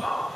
啊